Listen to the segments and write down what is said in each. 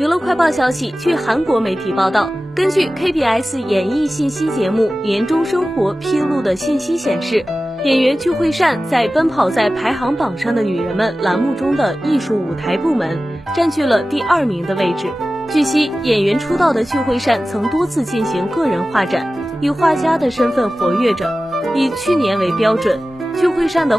娱乐快报消息，据韩国媒体报道，根据 KBS 演艺信息节目《年终生活》披露的信息显示，演员具惠善在《奔跑在排行榜上的女人们》栏目中的艺术舞台部门占据了第二名的位置。据悉，演员出道的具惠善曾多次进行个人画展，以画家的身份活跃着。以去年为标准，具惠善的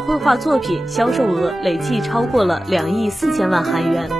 绘画作品销售额累计超过了两亿四千万韩元。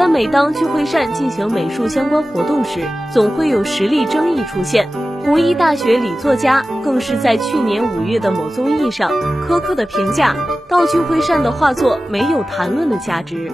但每当具惠善进行美术相关活动时，总会有实力争议出现。湖医大学李作家更是在去年五月的某综艺上苛刻的评价，道具惠善的画作没有谈论的价值。